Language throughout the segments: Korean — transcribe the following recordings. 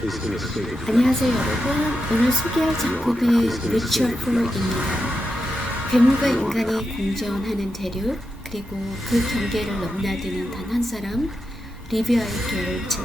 안녕하세요 여러분. 오늘 소개할 작품은 리처풀입니다. 괴물과 인간이 공존하는 대륙 그리고 그 경계를 넘나드는 단 한 사람 리비아의 게롤트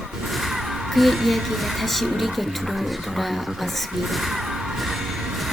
그의 이야기가 다시 우리 곁으로 돌아왔습니다.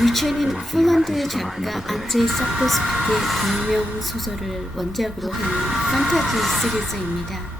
위쳐는 폴란드 작가 안제이 서코스키의 동명 소설을 원작으로 한 판타지 시리즈입니다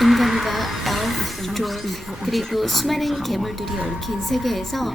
인간과 엘프, 드warf, 그리고 수많은 괴물들이 얽힌 세계에서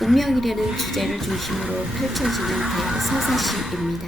운명이라는 주제를 중심으로 펼쳐지는 대서사시입니다.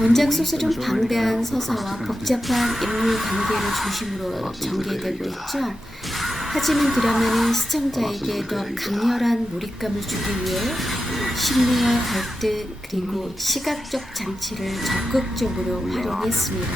원작 소설은 방대한 서사와 복잡한 인물 관계를 중심으로 전개되고 있죠. 하지만 드라마는 시청자에게 더 강렬한 몰입감을 주기 위해 심리와 갈등 그리고 시각적 장치를 적극적으로 활용했습니다.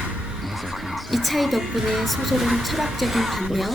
이 차이 덕분에 소설은 철학적인 반면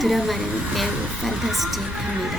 드라마는 매우 판타스틱합니다.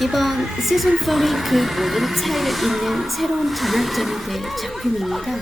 이번 시즌 4는 그 모든 차이를 잇는 새로운 전환점이 될 작품입니다.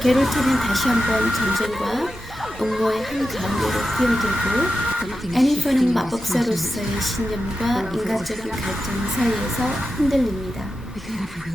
게롤트는 다시 한번 전쟁과 음모의 한 가운데로 뛰어들고 애니퍼는 마법사로서의 신념과 인간적인 갈등 사이에서 흔들립니다.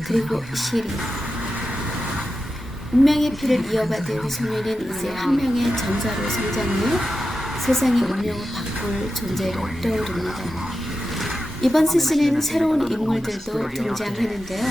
그리고 시리 운명의 피를 이어받은 소녀는 이제 한 명의 전사로 성장해 세상의 운명을 바꿀 존재로 떠오릅니다. 이번 시즌은 새로운 인물들도 등장하는데요.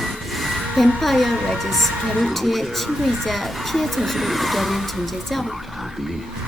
뱀파이어 레지스 게롤트의 친구이자 피해 저주를 이겨낸 존재죠.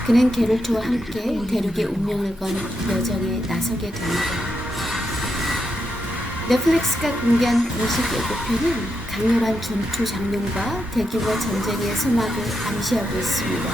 그는 게롤트와 함께 대륙의 운명을 건 여정에 나서게 됩니다. 넷플릭스가 공개한 공식 예고편은 강렬한 전투 장면과 대규모 전쟁의 소막을 암시하고 있습니다.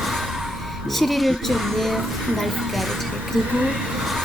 시리를 쫓는 날프가르드 그리고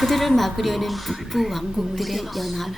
그들을 막으려는 북부 왕국들의 연합.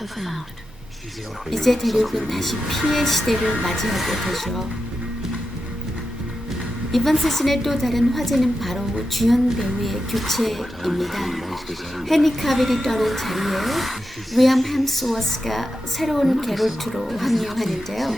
이제 대륙은 다시 피해 시대를 맞이하게 되죠. 이번 시즌의 또 다른 화제는 바로 주연 배우의 교체입니다. 헨리 카빌이 떠난 자리에 리암 햄스워스가 새로운 게롤트로 합류하는데요.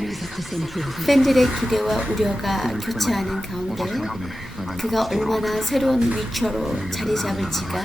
팬들의 기대와 우려가 교차하는 가운데 그가 얼마나 새로운 위쳐로 자리 잡을지가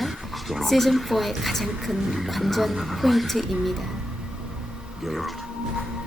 시즌4의 가장 큰 관전 포인트입니다.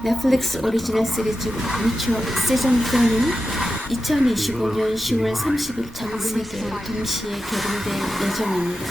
넷플릭스 오리지널 시리즈 위쳐 시즌 4는 2025년 10월 30일 전 세계 동시에 개봉될 예정입니다.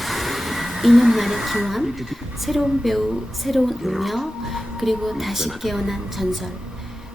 2년 만의 기원, 새로운 배우, 새로운 운명, 그리고 다시 깨어난 전설.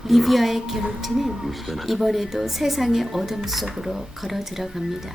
리비아의 게롤트는 이번에도 세상의 어둠 속으로 걸어 들어갑니다.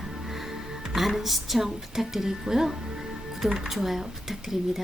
많은 시청 부탁드리고요. 구독, 좋아요 부탁드립니다.